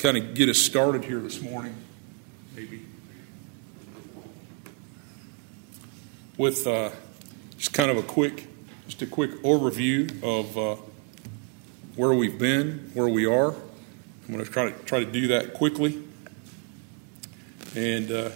kind of get us started here this morning, maybe, with uh, just kind of a quick, just a quick overview of uh, where we've been, where we are. I'm going to try to try to do that quickly, and uh,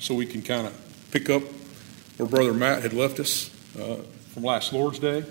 so we can kind of pick up where Brother Matt had left us uh, from last Lord's Day.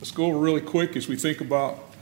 Let's go over really quick as we think about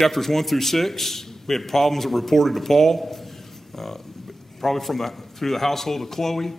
chapters 1 through 6. We had problems that were reported to Paul, uh, probably from the, through the household of Chloe,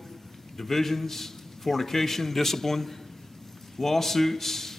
divisions, fornication, discipline, lawsuits,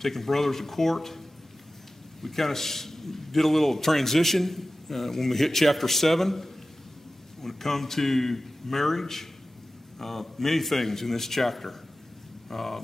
taking brothers to court. We kind of did a little transition uh, when we hit chapter 7 when it comes to marriage. Uh, many things in this chapter uh,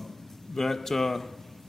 that uh,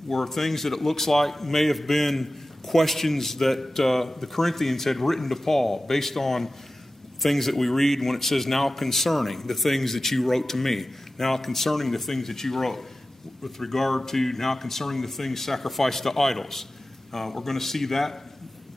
were things that it looks like may have been questions that uh, the Corinthians had written to Paul based on things that we read when it says, Now concerning the things that you wrote to me, now concerning the things that you wrote, with regard to now concerning the things sacrificed to idols. Uh, we're going to see that,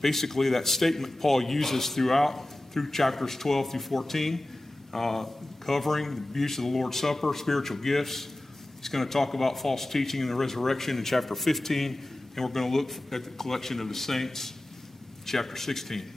basically, that statement Paul uses throughout, through chapters 12 through 14, uh, covering the abuse of the Lord's Supper, spiritual gifts, He's going to talk about false teaching and the resurrection in chapter 15, and we're going to look at the collection of the saints, chapter 16.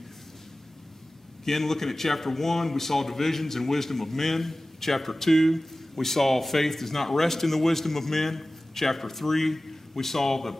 Again, looking at chapter 1, we saw divisions and wisdom of men. Chapter 2, we saw faith does not rest in the wisdom of men. Chapter 3, we saw the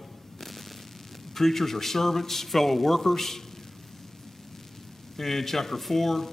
preachers are servants, fellow workers. And chapter 4,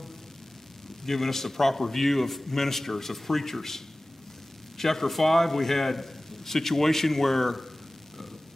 giving us the proper view of ministers, of preachers. Chapter 5, we had a situation where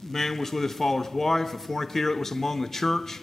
man was with his father's wife, a fornicator that was among the church.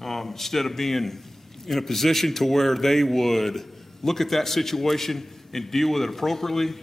Um, instead of being in a position to where they would look at that situation and deal with it appropriately,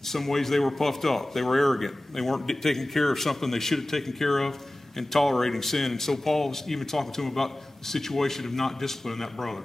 some ways they were puffed up. They were arrogant. They weren't taking care of something they should have taken care of and tolerating sin. And so Paul was even talking to him about the situation of not disciplining that brother.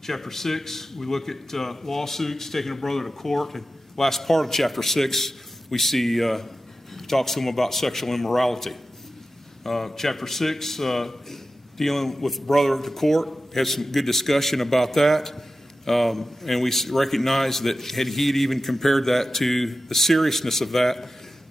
Chapter 6, we look at uh, lawsuits, taking a brother to court. And last part of chapter 6, we see, uh, talks to him about sexual immorality. Uh, chapter 6, uh, dealing with brother to court, had some good discussion about that. Um, and we recognize that had he even compared that to the seriousness of that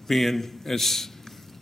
being, as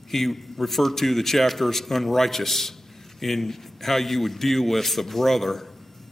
he referred to the chapters, unrighteous in how you would deal with a brother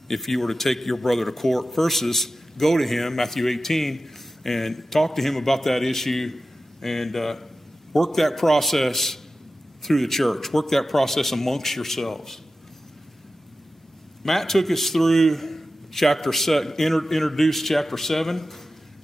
if you were to take your brother to court versus go to him, Matthew 18, and talk to him about that issue and uh, work that process through the church, work that process amongst yourselves. Matt took us through chapter seven, introduced chapter 7,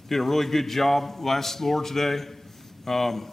did a really good job last Lord's Day. Um,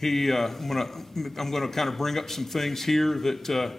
he, uh, I'm going to I'm to kind of bring up some things here that uh,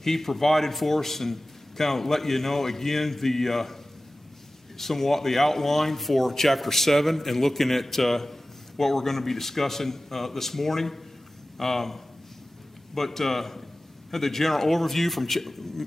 he provided for us and kind of let you know again the uh, somewhat the outline for chapter 7 and looking at uh, what we're going to be discussing uh, this morning. Um, but uh, had the general overview from ch-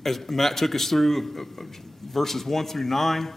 as Matt took us through uh, verses 1 through 9.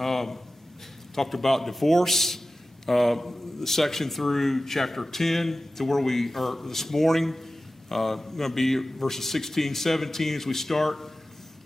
Um, talked about divorce, uh, the section through chapter 10 to where we are this morning. Uh, going to be verses 16, 17 as we start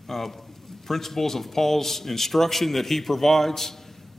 uh, principles of Paul's instruction that he provides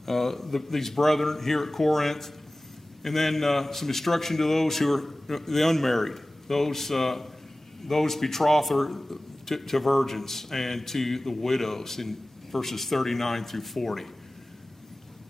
uh, the, these brethren here at Corinth, and then uh, some instruction to those who are the unmarried, those uh, those betrothed to, to virgins, and to the widows in verses 39 through 40.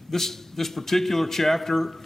This this particular chapter,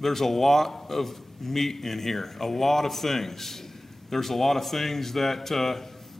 there's a lot of meat in here, a lot of things. There's a lot of things that uh,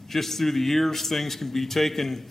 just through the years, things can be taken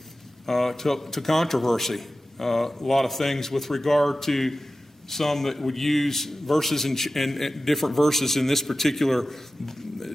uh, to, to, controversy. Uh, a lot of things with regard to some that would use verses and, different verses in this particular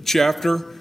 chapter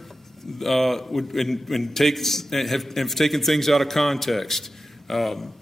uh, would and, and take have, have, taken things out of context. Um,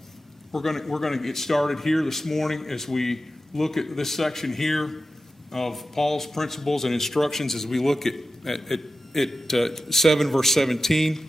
we're going we're to get started here this morning as we look at this section here of Paul's principles and instructions as we look at, at, at at uh, 7, verse 17.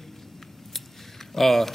Uh,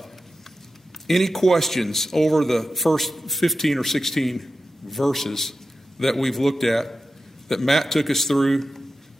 any questions over the first 15 or 16 verses that we've looked at that Matt took us through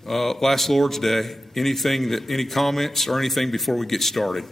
uh, last Lord's Day. Anything that, any comments or anything before we get started?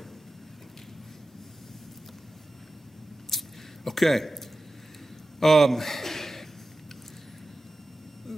Okay. Um,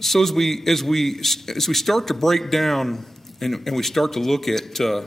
so as we as we as we start to break down and, and we start to look at uh,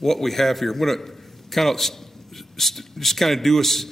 what we have here, I'm going to kind of st- just kind of do us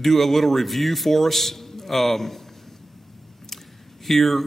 do a little review for us um, here.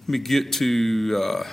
Let me get to uh,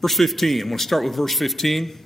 verse 15. I'm going to start with verse 15.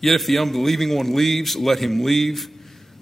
Yet if the unbelieving one leaves, let him leave.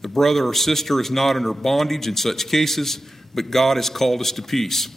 The brother or sister is not under bondage in such cases, but God has called us to peace.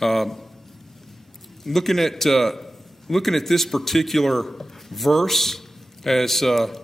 Uh, looking at uh, looking at this particular verse as uh,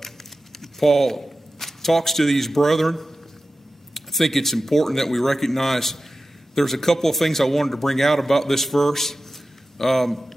Paul talks to these brethren, think it's important that we recognize there's a couple of things I wanted to bring out about this verse. Um,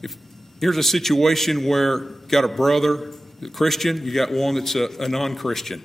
if, here's a situation where you got a brother a Christian, you got one that's a, a non-Christian.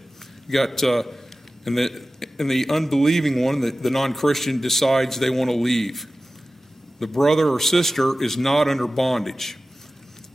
You got uh, and the and the unbelieving one, the, the non-Christian, decides they want to leave. The brother or sister is not under bondage.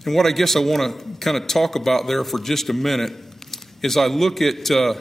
And what I guess I want to kind of talk about there for just a minute is I look at uh,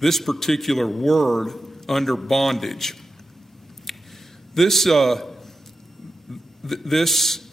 this particular word under bondage. This uh, th- this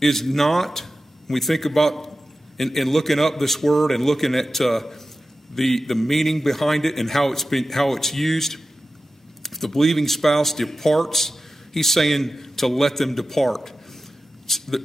is not. We think about in, in looking up this word and looking at uh, the, the meaning behind it and how it's, been, how it's used. If the believing spouse departs, he's saying to let them depart.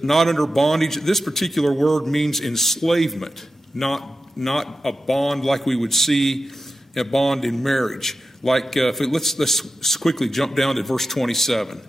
Not under bondage. This particular word means enslavement, not, not a bond like we would see a bond in marriage. Like, uh, let's, let's quickly jump down to verse 27.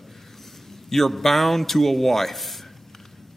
You're bound to a wife.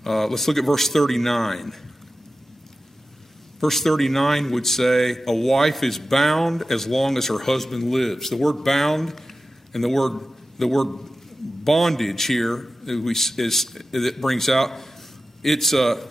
Uh, let's look at verse 39. Verse 39 would say, A wife is bound as long as her husband lives. The word bound and the word, the word bondage here is, it brings out, it's, uh,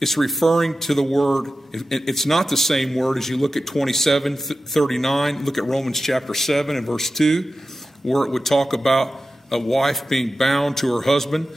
it's referring to the word, it's not the same word as you look at 27, 39. Look at Romans chapter 7 and verse 2, where it would talk about a wife being bound to her husband.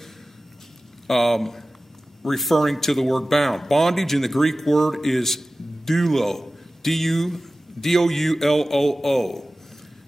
Um, referring to the word bound. Bondage in the Greek word is doulo, D O U L O O,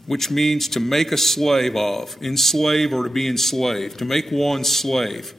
which means to make a slave of, enslave or to be enslaved, to make one slave.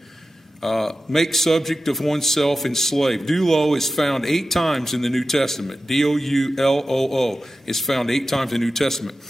Uh, make subject of oneself enslaved. Doulo is found eight times in the New Testament. D O U L O O is found eight times in the New Testament.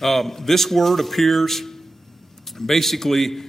Um, this word appears basically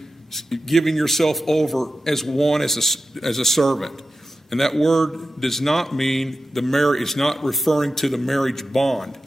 giving yourself over as one as a, as a servant. And that word does not mean the marriage, it's not referring to the marriage bond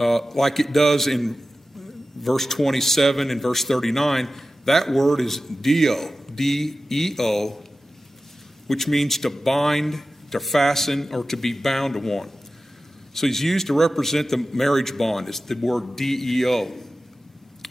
uh, like it does in verse 27 and verse 39. That word is deo, D E O, which means to bind, to fasten, or to be bound to one. So he's used to represent the marriage bond, It's the word D E O.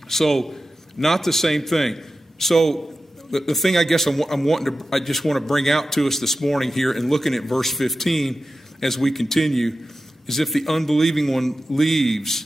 So, not the same thing. So, the, the thing I guess I'm, I'm, wanting to, I just want to bring out to us this morning here and looking at verse 15 as we continue is if the unbelieving one leaves,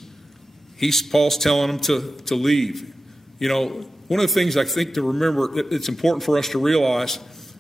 he's, Paul's telling him to, to leave. You know, one of the things I think to remember, it's important for us to realize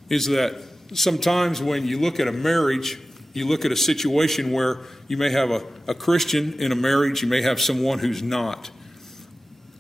is that sometimes when you look at a marriage, you look at a situation where you may have a, a Christian in a marriage, you may have someone who's not.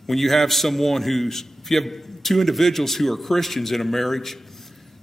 When you have someone who's, if you have two individuals who are Christians in a marriage,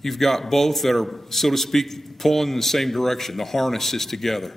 you've got both that are, so to speak, pulling in the same direction. The harness is together.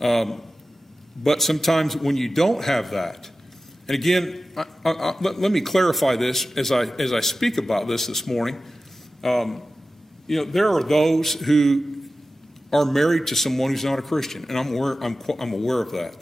Um, but sometimes when you don't have that, and again, I, I, I, let, let, me clarify this as I as I speak about this this morning. Um, you know, there are those who are married to someone who's not a Christian, and I'm aware, I'm, I'm aware of that.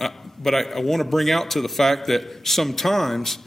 Uh, but I, I want to bring out to the fact that sometimes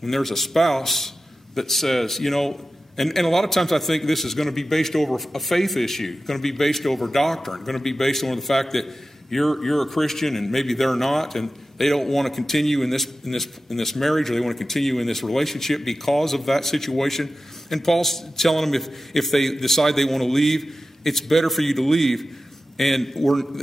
when there's a spouse that says, you know, and, and a lot of times I think this is going to be based over a faith issue, going to be based over doctrine, going to be based on the fact that you're, you're a Christian and maybe they're not, and they don't want to continue in this, in, this, in this marriage or they want to continue in this relationship because of that situation. And Paul's telling them if, if they decide they want to leave, it's better for you to leave. And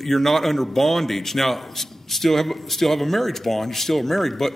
you're not under bondage. Now, still have, still have a marriage bond, you're still married, but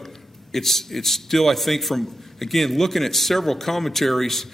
it's, it's still, I think, from, again, looking at several commentaries,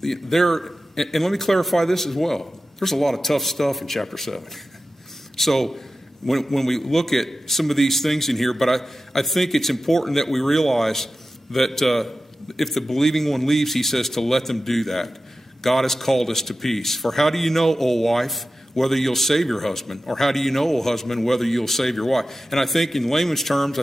there, and, and let me clarify this as well. There's a lot of tough stuff in chapter 7. so when, when we look at some of these things in here, but I, I think it's important that we realize that uh, if the believing one leaves, he says to let them do that. God has called us to peace. For how do you know, O wife, whether you'll save your husband? Or how do you know, O husband, whether you'll save your wife? And I think in layman's terms, I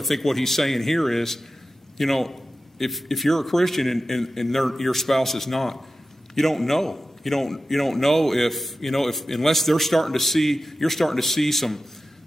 think what he's saying here is, you know, if, if you're a Christian and, and, and your spouse is not, you don't know. You don't, you don't know if, you know, if, unless they're starting to see, you're starting to see some,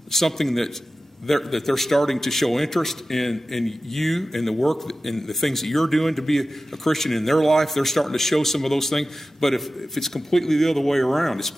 something that they're, that they're starting to show interest in, in you and the work and the things that you're doing to be a, Christian in their life. They're starting to show some of those things. But if, if it's completely the other way around,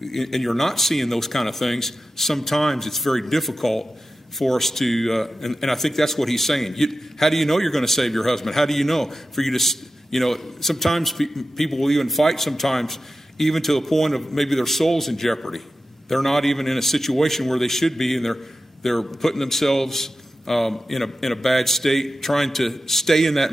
and you're not seeing those kind of things, sometimes it's very difficult for us to, uh, and, and, I think that's what he's saying. You, how do you know you're going to save your husband? How do you know for you to, you know, sometimes pe- people will even fight sometimes, even to the point of maybe their soul's in jeopardy. They're not even in a situation where they should be, and they're they're putting themselves um, in, a, in a bad state, trying to stay in that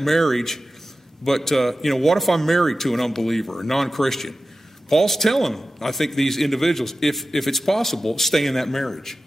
marriage. But, uh, you know, what if I'm married to an unbeliever, a non Christian? Paul's telling, I think, these individuals, if, if it's possible, stay in that marriage.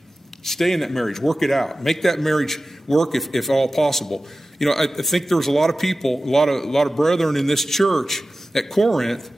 Stay in that marriage, work it out, make that marriage work if, if all possible. You know, I, I think there's a lot of people, a lot of, a lot of brethren in this church at Corinth,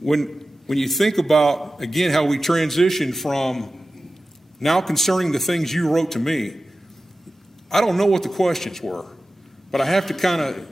when, when you think about, again, how we transitioned from now, concerning the things you wrote to me, I don't know what the questions were, but I have to kind of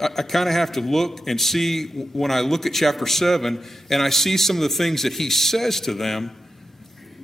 I kind of have to look and see when I look at chapter 7 and I see some of the things that he says to them,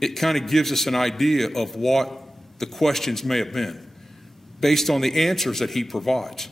it kind of gives us an idea of what the questions may have been based on the answers that he provides.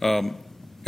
Um,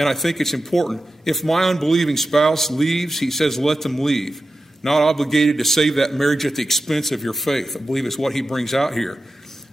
and I think it's important. If my unbelieving spouse leaves, he says, let them leave not obligated to save that marriage at the expense of your faith. I believe is what he brings out here.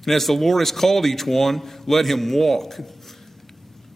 And as the Lord has called each one, let him walk.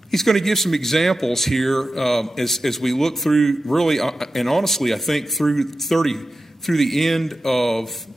He's going to give some examples here uh, as, as we look through, really, uh, and honestly, I think through 30, through the end of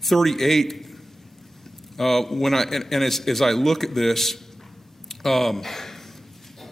38. Uh, when I and, and as, as, I look at this, um,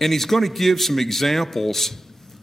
and he's going to give some examples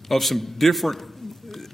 of some different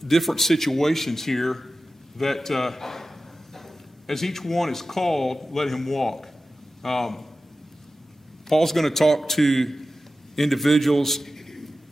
different situations here that uh, as each one is called, let him walk. Um, Paul's going to talk to individuals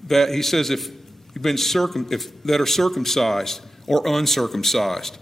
that he says if you've been circum if that are circumcised or uncircumcised.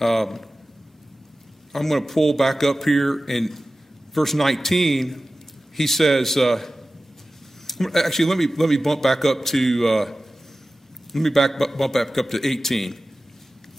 Um, I'm going to pull back up here in verse 19. He says, uh, actually, let me let me bump back up to uh, let me back, bump back up to 18.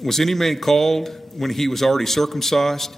Was any man called when he was already circumcised?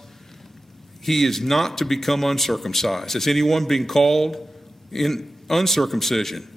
He is not to become uncircumcised. Has anyone been called in uncircumcision?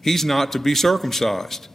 He's not to be circumcised.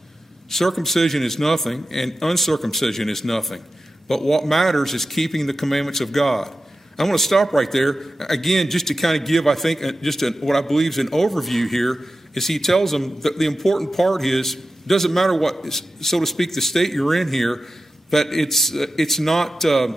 Circumcision is nothing, and uncircumcision is nothing. But what matters is keeping the commandments of God. I want to stop right there. Again, just to kind of give, I think, just a, what I believe is an overview here, is he tells them that the important part is doesn't matter what, so to speak, the state you're in here, that it's, it's not, uh,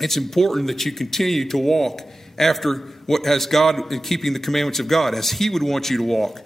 it's important that you continue to walk after what has God in keeping the commandments of God, as He would want you to walk.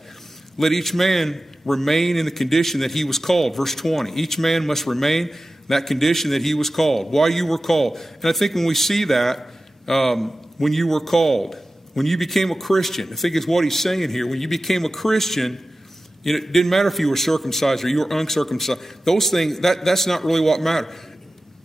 Let each man remain in the condition that he was called. Verse 20. Each man must remain that condition that he was called, why you were called. And I think when we see that, um, when you were called, when you became a Christian, I think it's what he's saying here. When you became a Christian, you know, it didn't matter if you were circumcised or you were uncircumcised. Those things, that, that's not really what mattered.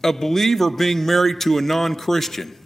A believer being married to a non Christian,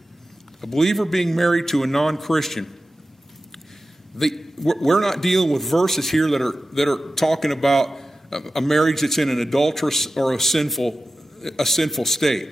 a believer being married to a non Christian, we're not dealing with verses here that are, that are talking about a marriage that's in an adulterous or a sinful, a sinful state.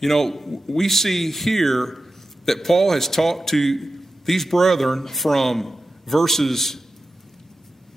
You know, we see here that Paul has talked to these brethren from verses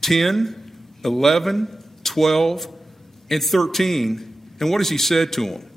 10, 11, 12, and 13. And what has he said to them?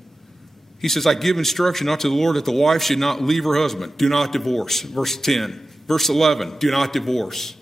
He says, I give instruction not to the Lord that the wife should not leave her husband. Do not divorce. Verse 10. Verse 11, do not divorce.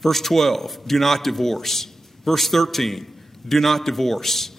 Verse 12, do not divorce. Verse 13, do not divorce.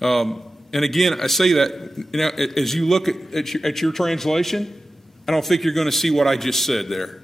Um, and again, I say that you know, as you look at, at, your, at your translation, I don't think you're going to see what I just said there.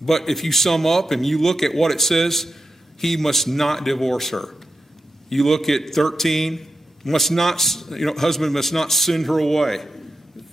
But if you sum up and you look at what it says, he must not divorce her. You look at 13, must not, you know, husband must not send her away.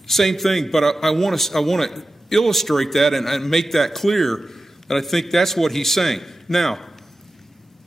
Same thing, but I, I want to I want to illustrate that and, and make that clear that I think that's what he's saying. Now,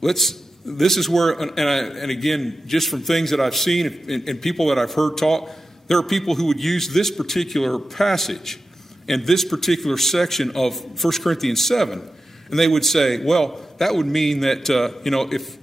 let's. This is where, and, I, and again, just from things that I've seen and, and people that I've heard talk, there are people who would use this particular passage and this particular section of 1 Corinthians 7, and they would say, well, that would mean that, uh, you know, if,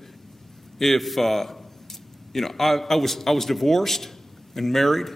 if uh, you know, I, I, was, I was divorced and married,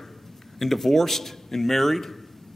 and divorced and married,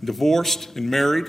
divorced and married,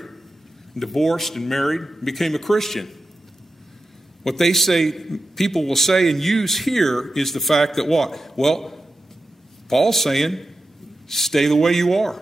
and divorced and married, became a Christian. What they say, people will say and use here is the fact that what? Well, Paul's saying, stay the way you are.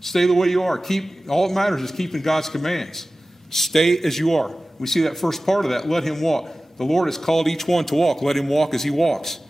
Stay the way you are. Keep all that matters is keeping God's commands. Stay as you are. We see that first part of that. Let him walk. The Lord has called each one to walk. Let him walk as he walks.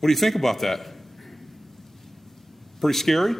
What do you think about that? Pretty scary?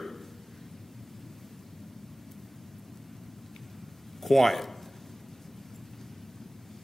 Quiet.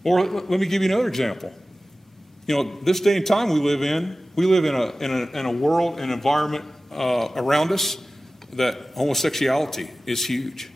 Or let me give you another example. You know, this day and time we live in, we live in a, in a, in a world, an environment uh, around us that homosexuality is huge.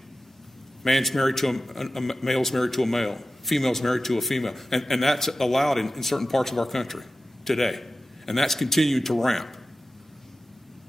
Man's married to a, a, male's married to a male, female's married to a female, and, and that's allowed in, in certain parts of our country today, and that's continued to ramp.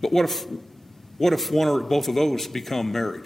But what if, what if one or both of those become married,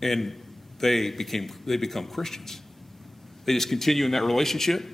and they became they become Christians? They just continue in that relationship?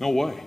No way.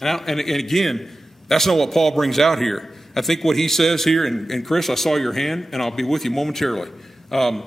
And, I, and, and again, that's not what Paul brings out here. I think what he says here, and, and Chris, I saw your hand, and I'll be with you momentarily. Um,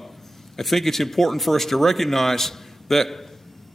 I think it's important for us to recognize that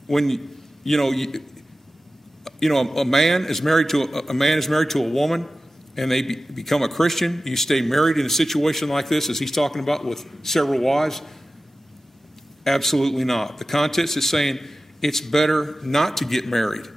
when you know you, you know a, a, man is married to a, a, man is married to a woman, and they be, become a Christian. You stay married in a situation like this, as he's talking about with several wives. Absolutely not. The context is saying it's better not to get married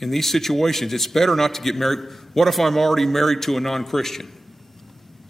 in these situations. It's better not to get married. What if I'm already married to a non Christian?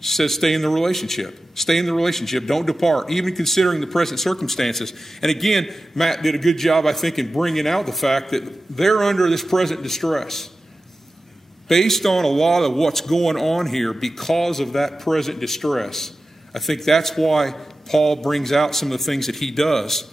Says stay in the relationship. Stay in the relationship. Don't depart, even considering the present circumstances. And again, Matt did a good job, I think, in bringing out the fact that they're under this present distress. Based on a lot of what's going on here because of that present distress, I think that's why Paul brings out some of the things that he does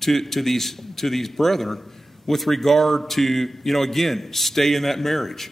to, to, these, to these brethren with regard to, you know, again, stay in that marriage.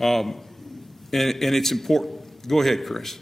Um, and, and it's important. Go ahead, Chris.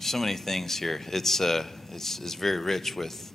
So many things here. It's, uh, it's, it's very rich with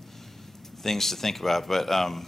things to think about. But um,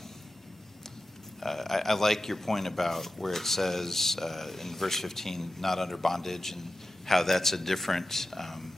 uh, I, I, like your point about where it says uh, in verse 15, not under bondage, and how that's a different, um,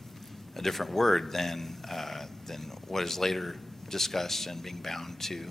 a different word than, uh, than what is later discussed and being bound to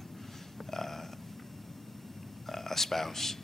uh, a spouse.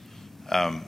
Um,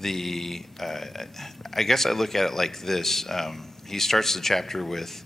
the uh, I guess I look at it like this. Um, he starts the chapter with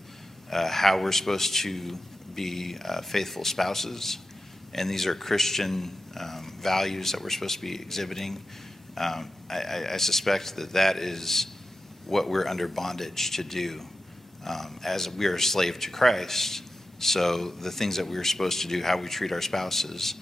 uh, how we're supposed to be uh, faithful spouses, and these are Christian um, values that we're supposed to be exhibiting. Um, I, I, suspect that that is what we're under bondage to do, um, as we are a slave to Christ. So the things that we're supposed to do, how we treat our spouses,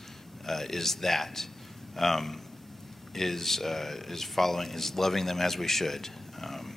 uh, is that um, is uh, is following is loving them as we should, um,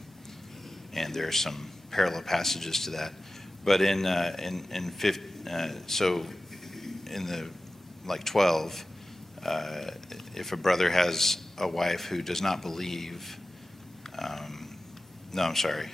and there are some parallel passages to that. But in uh, in in uh, so in the like twelve, uh, if a brother has a wife who does not believe, um, no, I'm sorry.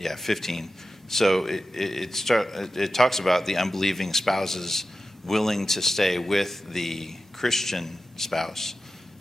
Yeah, 15 so it, it, start, it talks about the unbelieving spouses willing to stay with the Christian spouse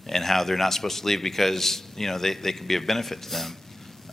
and how they're not supposed to leave because you know they, they could be of benefit to them.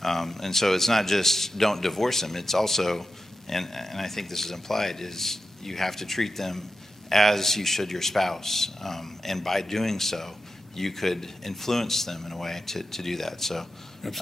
Um, and so it's not just don't divorce them. It's also, and, and I think this is implied, is you have to treat them as you should your spouse. Um, and by doing so, you could influence them in a way to, to do that. So,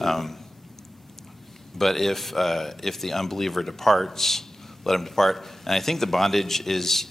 um, but if, uh, if the unbeliever departs, let him depart. And I think the bondage is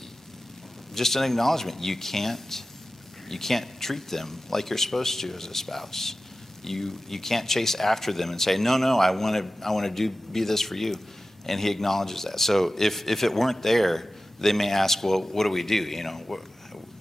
just an acknowledgement. You can't, you can't treat them like you're supposed to as a spouse. You you can't chase after them and say, no, no, I want to I want to do be this for you, and He acknowledges that. So if if it weren't there, they may ask, well, what do we do? You know,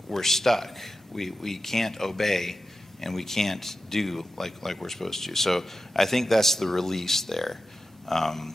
we're stuck. We we can't obey, and we can't do like like we're supposed to. So I think that's the release there. Um,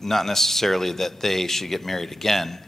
not necessarily that they should get married again,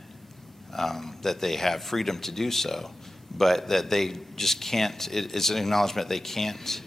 um, that they have freedom to do so, but that they just can't. It, it's an acknowledgement they can't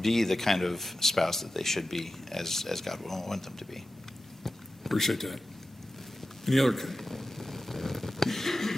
be the kind of spouse that they should be as, as God would want them to be. Appreciate that. Any other?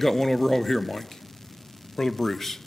Got one over over here, Mike. Brother Bruce.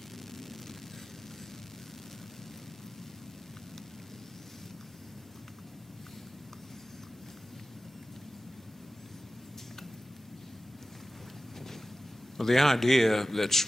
Well, the idea that's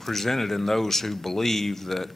presented in those who believe that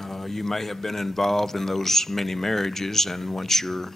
uh, you may have been involved in those many marriages, and once you're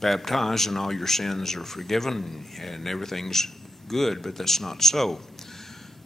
baptized and all your sins are forgiven and everything's good, but that's not so.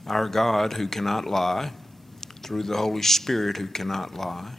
Our God, who cannot lie, through the Holy Spirit, who cannot lie,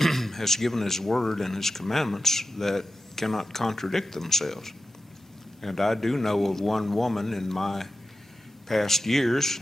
has given His Word and His commandments that cannot contradict themselves. And I do know of one woman in my past years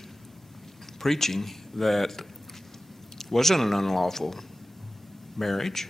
preaching that wasn't an unlawful marriage,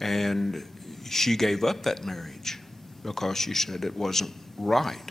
and she gave up that marriage because she said it wasn't right.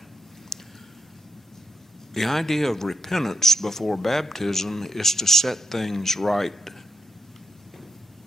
The idea of repentance before baptism is to set things right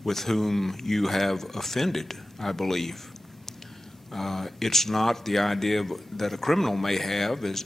with whom you have offended, I believe. Uh, it's not the idea that a criminal may have is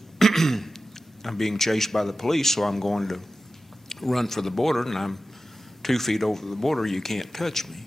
I'm being chased by the police, so I'm going to run for the border, and I'm two feet over the border. You can't touch me.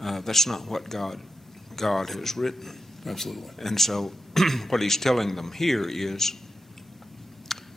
Uh, that's not what God God has written. Absolutely. And so, what He's telling them here is,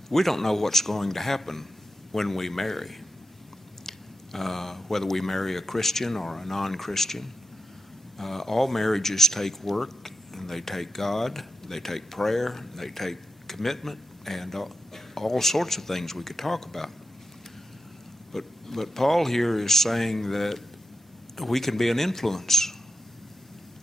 we don't know what's going to happen when we marry. Uh, whether we marry a Christian or a non-Christian, uh, all marriages take work, and they take God, they take prayer, they take commitment, and all, sorts of things we could talk about. But, but Paul here is saying that we can be an influence,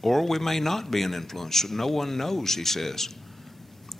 or we may not be an influence. No one knows, he says.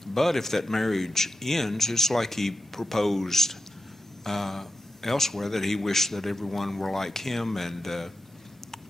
But if that marriage ends, it's like he proposed uh, elsewhere that he wished that everyone were like him and uh,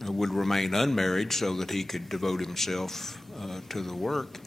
would remain unmarried so that he could devote himself uh, to the work.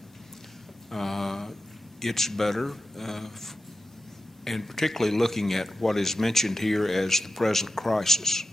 It's better, uh, and particularly looking at what is mentioned here as the present crisis,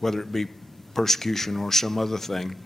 whether it be persecution or some other thing,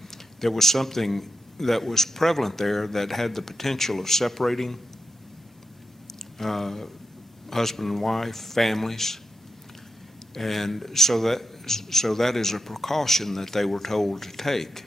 there was something that was prevalent there that had the potential of separating uh, husband and wife, families, and so that so that is a precaution that they were told to take.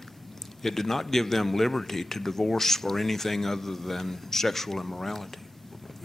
It did not give them liberty to divorce for anything other than sexual immorality.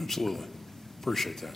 Absolutely. Appreciate that.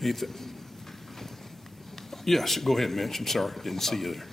Ethan. Yes, go ahead, Mitch. I'm sorry. Didn't see you there.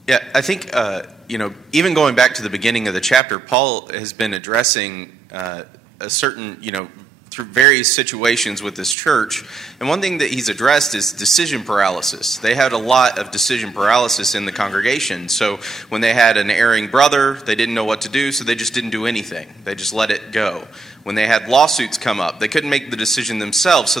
Yeah, I think, uh, you know, even going back to the beginning of the chapter, Paul has been addressing uh, a certain, you know, through various situations with this church. And one thing that he's addressed is decision paralysis. They had a lot of decision paralysis in the congregation. So when they had an erring brother, they didn't know what to do, so they just didn't do anything. They just let it go. When they had lawsuits come up, they couldn't make the decision themselves, so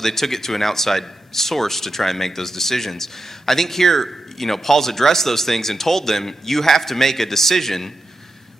they took it to an outside source to try and make those decisions. I think here, you know, Paul's addressed those things and told them, you have to make a decision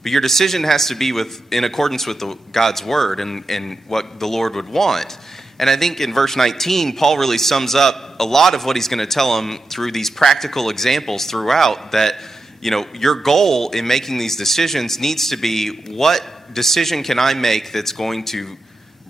but your decision has to be with, in accordance with the, God's word and, and what the Lord would want. And I think in verse 19, Paul really sums up a lot of what he's going to tell them through these practical examples throughout that, you know, your goal in making these decisions needs to be what decision can I make that's going to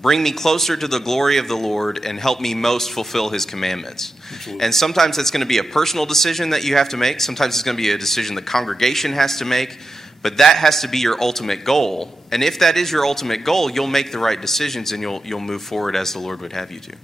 bring me closer to the glory of the Lord and help me most fulfill his commandments. Absolutely. And sometimes that's going to be a personal decision that you have to make. Sometimes it's going to be a decision the congregation has to make. But that has to be your ultimate goal. And if that is your ultimate goal, you'll make the right decisions and you'll, you'll move forward as the Lord would have you to.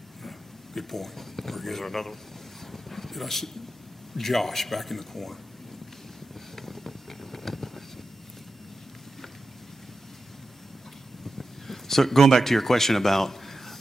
Good point. Is there another one? Did I see Josh back in the corner? So going back to your question about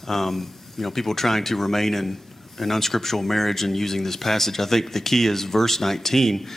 um, you know people trying to remain in an unscriptural marriage and using this passage. I think the key is verse 19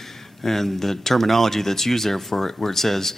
and the terminology that's used there for where it says,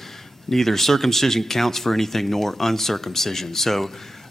neither circumcision counts for anything nor uncircumcision. So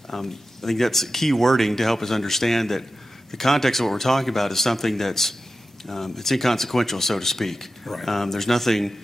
um, I think that's key wording to help us understand that the context of what we're talking about is something that's um, it's inconsequential, so to speak. Right. Um, there's nothing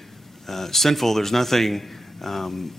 uh, sinful. There's nothing um,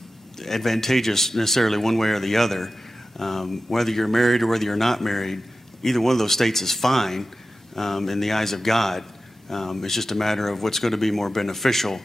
advantageous necessarily one way or the other. Um, whether you're married or whether you're not married, either one of those states is fine um, in the eyes of God. Um, it's just a matter of what's going to be more beneficial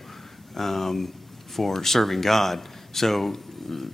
um, for serving God. So,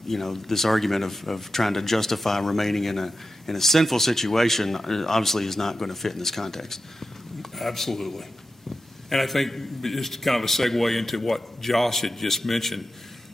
you know, this argument of, of trying to justify remaining in a in a sinful situation uh, obviously is not going to fit in this context. Absolutely. And I think just kind of a segue into what Josh had just mentioned,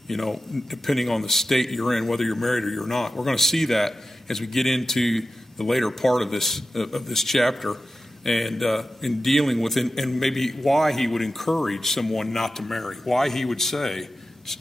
you know, depending on the state you're in, whether you're married or you're not, we're going to see that as we get into the later part of this of this chapter, and uh, in dealing with it, and maybe why he would encourage someone not to marry, why he would say,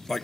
like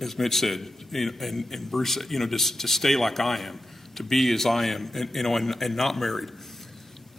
as Mitch said, and, and Bruce, you know, just to stay like I am, to be as I am, and you know, and, and not married.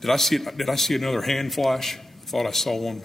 Did I see? Did I see another hand flash? I thought I saw one.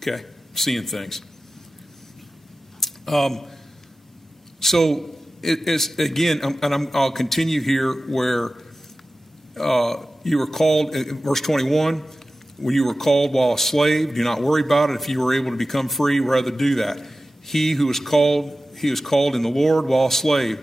Okay, seeing things. Um, so it is again, and i will continue here where uh, you were called, verse 21. When you were called while a slave, do not worry about it. If you were able to become free, rather do that. He who was called, he is called in the Lord while a slave,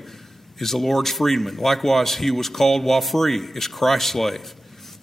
is the Lord's freedman. Likewise, he was called while free, is Christ's slave.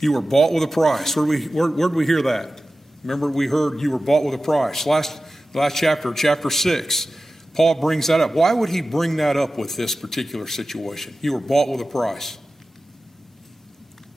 You were bought with a price. Where did we, where, where did we hear that? Remember, we heard you were bought with a price. Last, last chapter, chapter 6, Paul brings that up. Why would he bring that up with this particular situation? You were bought with a price.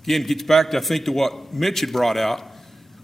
Again, gets back, to, I think, to what Mitch had brought out.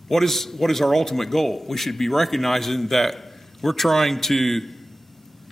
What is, what is our ultimate goal? We should be recognizing that we're trying to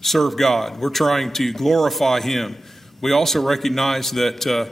serve God, we're trying to glorify Him. We also recognize that uh,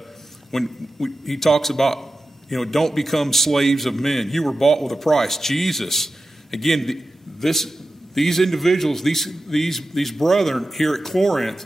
when we, he talks about you know, don't become slaves of men. You were bought with a price. Jesus, again, this, these individuals, these, these, these brethren here at Corinth,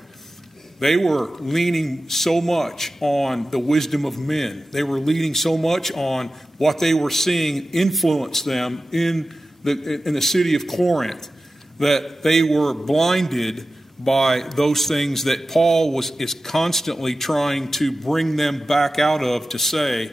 they were leaning so much on the wisdom of men. They were leaning so much on what they were seeing influence them in the, in the city of Corinth that they were blinded by those things that Paul was, is constantly trying to bring them back out of to say,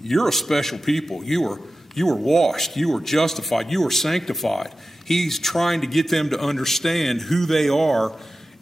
you're a special people. You were, you were washed. You were justified. You were sanctified. He's trying to get them to understand who they are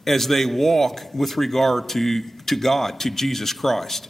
as they walk with regard to, to God, to Jesus Christ.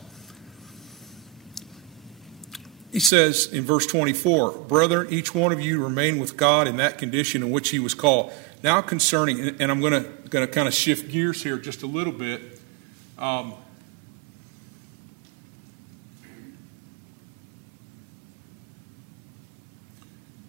He says in verse 24, Brethren, each one of you remain with God in that condition in which he was called. Now, concerning, and I'm going to, kind of shift gears here just a little bit. Um,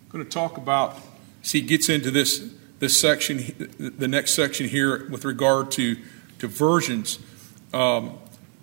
I'm going to talk about, see, gets into this, this section, the next section here with regard to, to virgins. Um,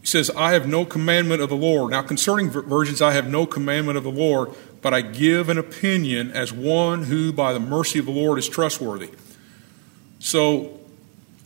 says, I have no commandment of the Lord. Now, concerning virgins, I have no commandment of the Lord, but I give an opinion as one who, by the mercy of the Lord, is trustworthy. So,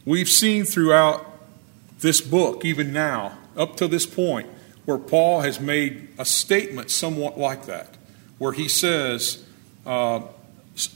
we've seen throughout this book, even now, up to this point, where Paul has made a statement somewhat like that, where he says, uh,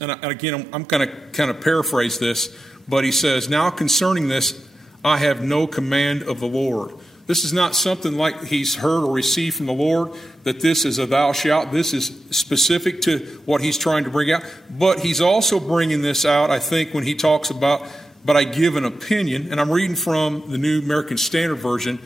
and, again, I'm, going to kind of paraphrase this, but he says, Now concerning this, I have no command of the Lord. This is not something like he's heard or received from the Lord, that this is a thou shalt. This is specific to what he's trying to bring out. But he's also bringing this out, I think, when he talks about, but I give an opinion, and I'm reading from the New American Standard Version.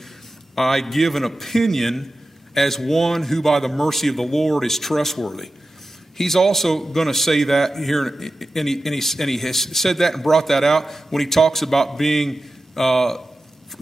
I give an opinion as one who, by the mercy of the Lord, is trustworthy. He's also going to say that here, and he, and, he, and he has said that and brought that out when he talks about being uh,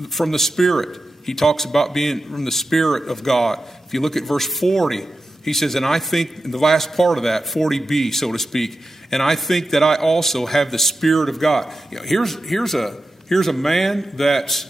from the Spirit. He talks about being from the Spirit of God. If you look at verse 40, he says, and I think, in the last part of that, 40b, so to speak, and I think that I also have the Spirit of God. You know, here's, here's, a, here's a man that's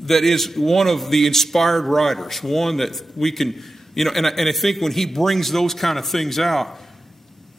that is one of the inspired writers, one that we can you know, and I, and I think when he brings those kind of things out,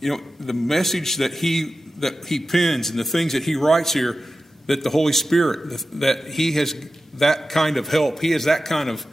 you know, the message that he that he pens and the things that he writes here, that the Holy Spirit, that he has that kind of help, he has that kind of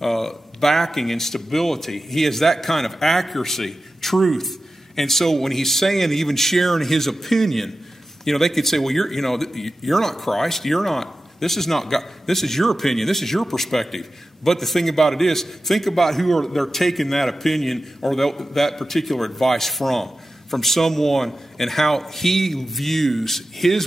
uh, backing and stability. He has that kind of accuracy, truth. And so when he's saying, even sharing his opinion, you know, they could say, well, you're, you know, you're not Christ. You're not, this is not God. This is your opinion. This is your perspective. But the thing about it is, think about who are, they're taking that opinion or that particular advice from. From someone and how he views his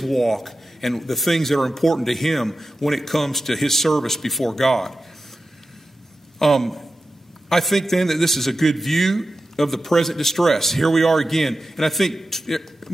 walk and the things that are important to him when it comes to his service before God. Um, I think then that this is a good view of the present distress. Here we are again. And I think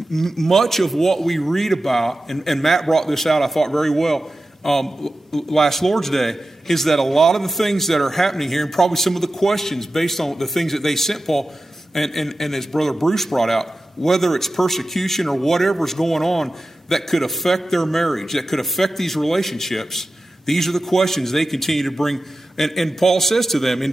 much of what we read about, and, and Matt brought this out, I thought very well um, last Lord's Day, is that a lot of the things that are happening here, and probably some of the questions based on the things that they sent Paul, and, and, and his brother Bruce brought out, whether it's persecution or whatever's going on that could affect their marriage, that could affect these relationships, these are the questions they continue to bring. And, and Paul says to them, in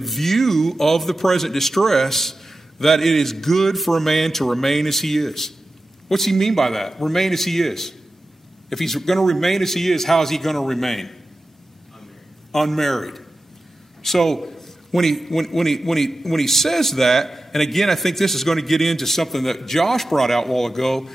view of the present distress, that it is good for a man to remain as he is. What's he mean by that? Remain as he is. If he's going to remain as he is, how is he going to remain? Unmarried. So when he when, when he when he when he says that, and again, I think this is going to get into something that Josh brought out a while ago,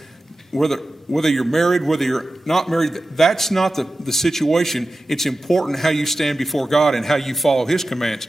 whether whether you're married, whether you're not married, that's not the, the situation. It's important how you stand before God and how you follow His commands.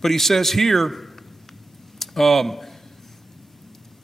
But he says here, um,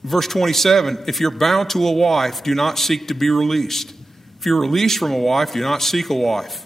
verse 27 if you're bound to a wife, do not seek to be released. If you're released from a wife, do not seek a wife.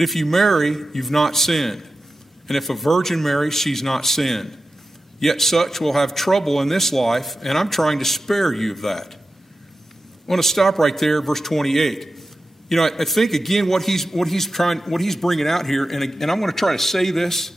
But if you marry, you've not sinned. And if a virgin marries, she's not sinned. Yet such will have trouble in this life, and I'm trying to spare you of that. I want to stop right there, verse 28. You know, I, think again what he's what he's trying, what he's bringing out here, and, and I'm going to try to say this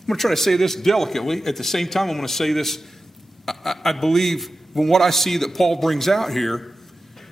I'm going to try to say this delicately. At the same time, I'm going to say this. I, I believe from what I see that Paul brings out here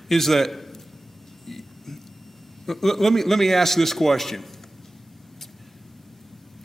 is that. Let me, let me ask this question.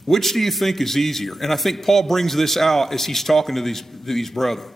Which do you think is easier? And I think Paul brings this out as he's talking to these, to these brethren.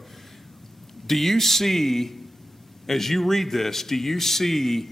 Do you see, as you read this, do you see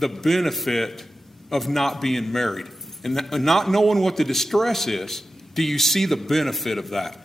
the benefit of not being married? and not knowing what the distress is, do you see the benefit of that?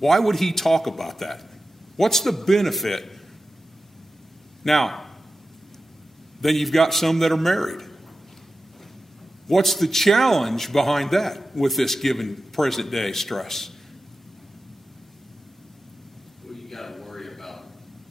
Why would he talk about that? What's the benefit? Now, then you've got some that are married. What's the challenge behind that with this given present day stress? Well, you got to worry about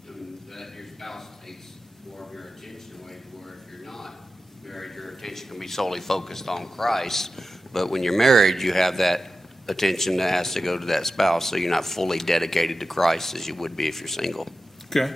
doing that. Your spouse takes more of your attention away, where if you're not married, your attention can be solely focused on Christ. But when you're married, you have that attention that has to go to that spouse, so you're not fully dedicated to Christ as you would be if you're single. Okay.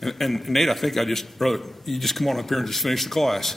And, and Nate, I think I just, brother, you just come on up here and just finish the class.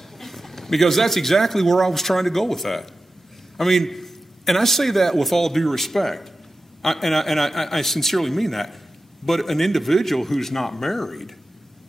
Because that's exactly where I was trying to go with that. I mean, and I say that with all due respect, I, and, I, and I, I sincerely mean that. But an individual who's not married,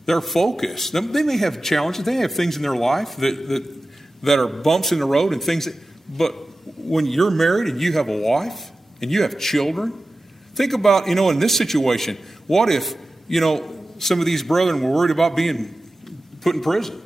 they're focused. They may have challenges, they have things in their life that, that that are bumps in the road and things that, but when you're married and you have a wife and you have children, think about, you know, in this situation, what if, you know, some of these brethren were worried about being put in prison?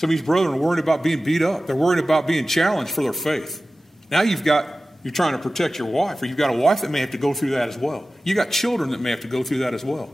Some of these brethren are worried about being beat up. They're worried about being challenged for their faith. Now you've got, you're trying to protect your wife, or you've got a wife that may have to go through that as well. You've got children that may have to go through that as well.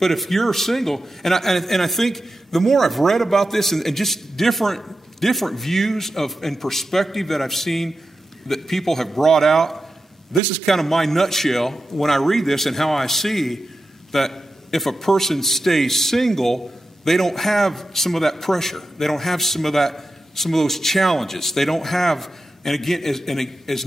But if you're single, and I, and I think the more I've read about this and, and just different different views of and perspective that I've seen that people have brought out. This is kind of my nutshell when I read this and how I see that if a person stays single, they don't have some of that pressure. They don't have some of that, some of those challenges. They don't have, and again, as, and as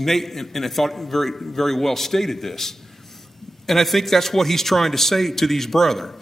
Nate and, and I thought very, very well stated this. And I think that's what he's trying to say to these brethren.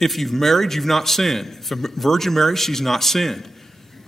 If you've married, you've not sinned. If a virgin marries, she's not sinned.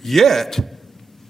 Yet,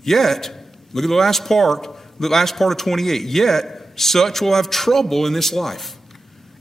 yet, look at the last part, the last part of 28. Yet, such will have trouble in this life.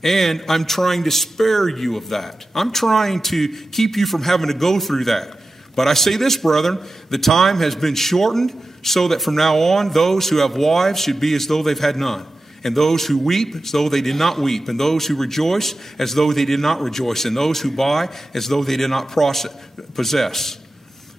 And I'm trying to spare you of that. I'm trying to keep you from having to go through that. But I say this, brethren, the time has been shortened so that from now on, those who have wives should be as though they've had none, and those who weep as though they did not weep, and those who rejoice as though they did not rejoice, and those who buy as though they did not possess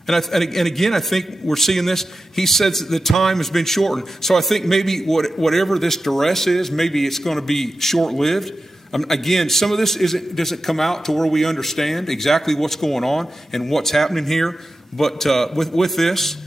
And, I, and, again, I think we're seeing this. He says the time has been shortened. So I think maybe what, whatever this duress is, maybe it's going to be short lived. Again, some of this isn't, doesn't come out to where we understand exactly what's going on and what's happening here. But uh, with, with this,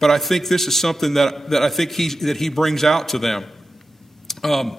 but I think this is something that, that I think he, that he brings out to them. Um,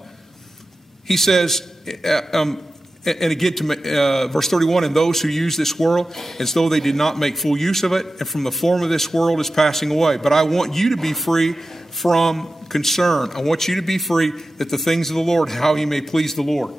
he says, uh, um, and again to uh, verse 31 and those who use this world as though they did not make full use of it and from the form of this world is passing away but i want you to be free from concern i want you to be free that the things of the lord how you may please the lord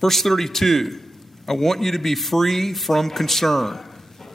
verse 32 i want you to be free from concern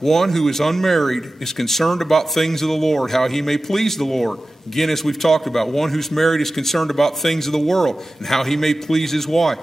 one who is unmarried is concerned about things of the Lord, how he may please the Lord. Again, as we've talked about, one who's married is concerned about things of the world and how he may please his wife.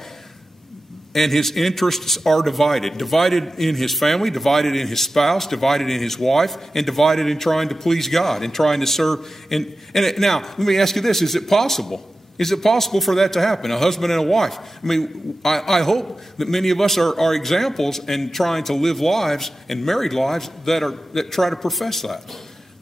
And his interests are divided divided in his family, divided in his spouse, divided in his wife, and divided in trying to please God and trying to serve. And, and now, let me ask you this is it possible is it possible for that to happen, a husband and a wife? I mean, I, I, hope that many of us are, are examples and trying to live lives and married lives that are that try to profess that.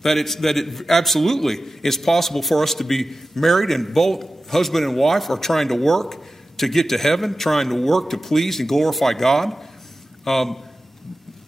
That it's that it absolutely is possible for us to be married and both husband and wife are trying to work to get to heaven, trying to work to please and glorify God. Um,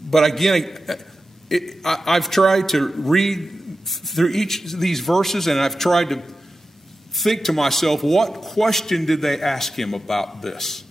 but again, it, I, I've tried to read through each of these verses and I've tried to think to myself, what question did they ask him about this?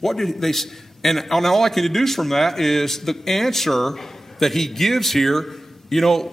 What did they and all I can deduce from that is the answer that he gives here, you know,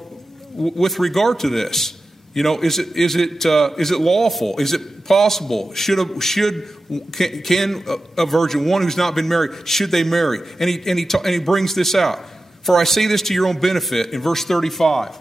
with regard to this. You know, is it is it uh, is it lawful? Is it possible? Should a, should can, can a virgin, one who's not been married, should they marry? And he and he ta- and he brings this out. For I say this to your own benefit in verse thirty five.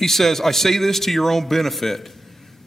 He says, I say this to your own benefit,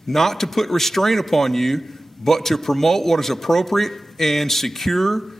not to put restraint upon you, but to promote what is appropriate and secure,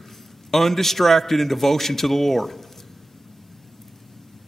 undistracted in devotion to the Lord.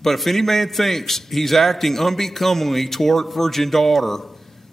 But if any man thinks he's acting unbecomingly toward virgin daughter,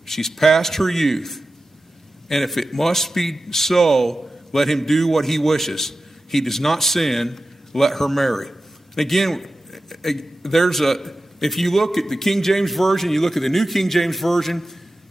she's past her youth, and if it must be so, let him do what he wishes. He does not sin, let her marry. Again, there's a if you look at the King James Version, you look at the New King James Version,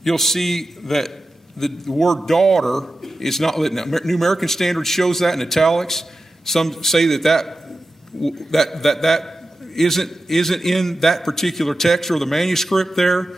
you'll see that the word daughter is not. Now, New American Standard shows that in italics. Some say that that, that, that, that isn't, isn't in that particular text or the manuscript there.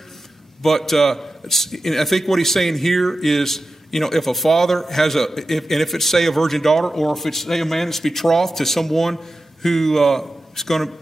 But uh, I think what he's saying here is, you know, if a father has a, if, and if it's say a virgin daughter, or if it's say a man that's betrothed to someone who uh, is going to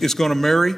is going to marry,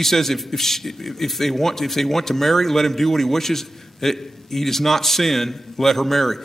he says if, if, she, if, they want, if they want to marry, let him do what he wishes. He does not sin, let her marry.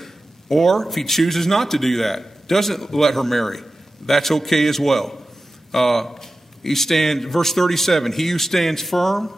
Or if he chooses not to do that, doesn't let her marry, that's okay as well. Uh, he stands, verse 37 He who stands firm,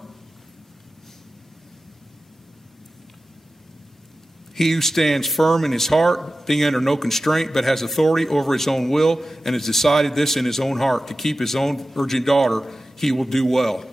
he who stands firm in his heart, being under no constraint, but has authority over his own will, and has decided this in his own heart to keep his own virgin daughter, he will do well.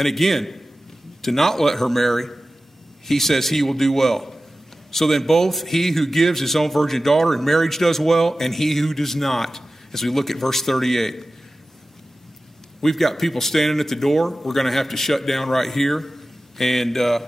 And again, to not let her marry, he says he will do well. So then, both he who gives his own virgin daughter in marriage does well, and he who does not, as we look at verse 38. We've got people standing at the door. We're going to have to shut down right here. And uh,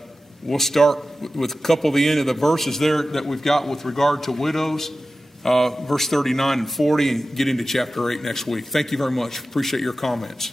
we'll start with a couple of the end of the verses there that we've got with regard to widows, uh, verse 39 and 40, and get into chapter 8 next week. Thank you very much. Appreciate your comments.